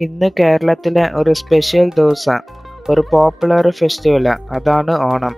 ഇന്ന് കേരളത്തിലെ ഒരു സ്പെഷ്യൽ ദിവസം ഒരു പോപ്പുലർ ഫെസ്റ്റിവലാണ് അതാണ് ഓണം.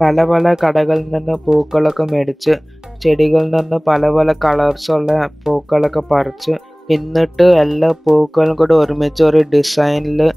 പല പല കടകളിൽ നിന്ന് പൂക്കളൊക്കെ മേടിച്ച് ചെടികളിൽ നിന്ന് പല പല കളേഴ്സുള്ള പൂക്കളൊക്കെ പറിച്ച് എന്നിട്ട് എല്ലാ പൂക്കളും കൂടെ ഒരുമിച്ച് ഒരു ഡിസൈനിൽ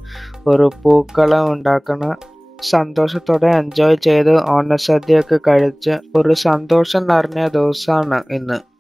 ഒരു പൂക്കളം ഉണ്ടാക്കണം. സന്തോഷത്തോടെ എൻജോയ് ചെയ്ത് ഓണസദ്യയൊക്കെ കഴിച്ച് ഒരു സന്തോഷം നിറഞ്ഞ ദിവസമാണ് ഇന്ന്.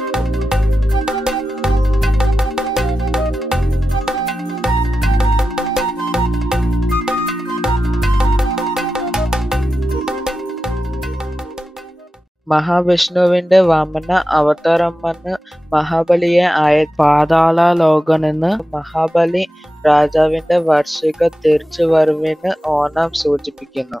മഹാവിഷ്ണുവിന്റെ വാമന അവതാരം വന്ന് മഹാബലിയെ ആയ പാതാള ലോകനെന്ന് മഹാബലി രാജാവിന്റെ വാർഷിക തിരിച്ചുവരവിന് ഓണം സൂചിപ്പിക്കുന്നു.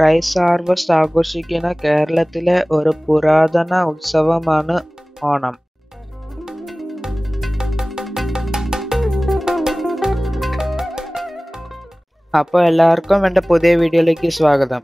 റൈസ് ഹാർവസ്റ്റ് ആഘോഷിക്കുന്ന കേരളത്തിലെ ഒരു പുരാതന ഉത്സവമാണ് ഓണം. അപ്പോൾ എല്ലാവർക്കും എന്റെ പുതിയ വീഡിയോയിലേക്ക് സ്വാഗതം.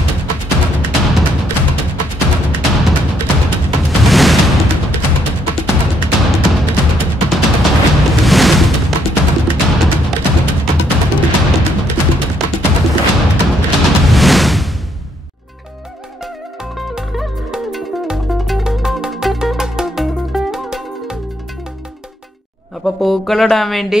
അപ്പോൾ പൂക്കളിടാൻ വേണ്ടി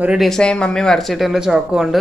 ഒരു ഡിസൈൻ മമ്മി വരച്ചിട്ടുണ്ട് ചോക്ക് കൊണ്ട്.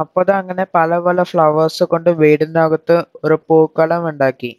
അപ്പോൾ അങ്ങനെ പല പല ഫ്ലവേഴ്സ് കൊണ്ട് വീടിനകത്ത് ഒരു പൂക്കളം ഉണ്ടാക്കി.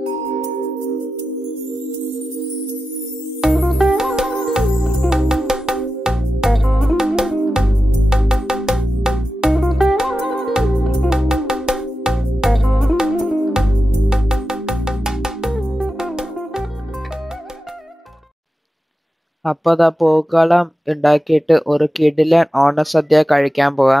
അപ്പോൾ ദാ പൂക്കളം ഉണ്ടാക്കിയിട്ട് ഒരു കിടിലൻ ഓണസദ്യ കഴിക്കാൻ പോവാ.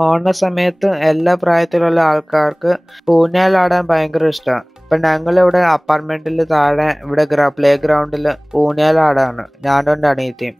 ഓണ സമയത്ത് എല്ലാ പ്രായത്തിലുള്ള ആൾക്കാർക്ക് ഊഞ്ഞാലാടാൻ ഭയങ്കര ഇഷ്ടമാണ് ഇപ്പൊ ഞങ്ങളിവിടെ അപ്പാർട്ട്മെന്റിൽ താഴെ ഇവിടെ പ്ലേ ഗ്രൗണ്ടിൽ ഊഞ്ഞാലാടാണ്. ഞാനും എന്റെ അനിയത്തിയും.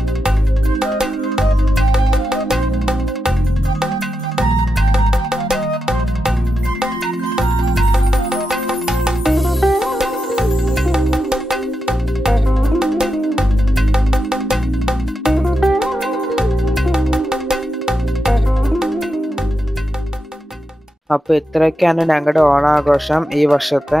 അപ്പോൾ ഇത്രയൊക്കെയാണ് ഞങ്ങളുടെ ഓണാഘോഷം ഈ വർഷത്തെ.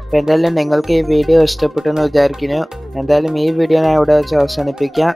അപ്പോൾ എന്തായാലും നിങ്ങൾക്ക് ഈ വീഡിയോ ഇഷ്ടപ്പെട്ടെന്ന് വിചാരിക്കുന്നു. എന്തായാലും ഈ വീഡിയോ ഞാൻ ഇവിടെ വെച്ച് അവസാനിപ്പിക്കാം.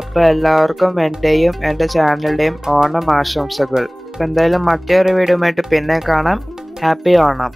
അപ്പോൾ എല്ലാവർക്കും എന്റെയും എന്റെ ചാനലിന്റെയും ഓണം ആശംസകൾ. അപ്പോൾ എന്തായാലും മറ്റൊരു വീഡിയോ ആയിട്ട് പിന്നെ കാണാം. ഹാപ്പി ഓണം.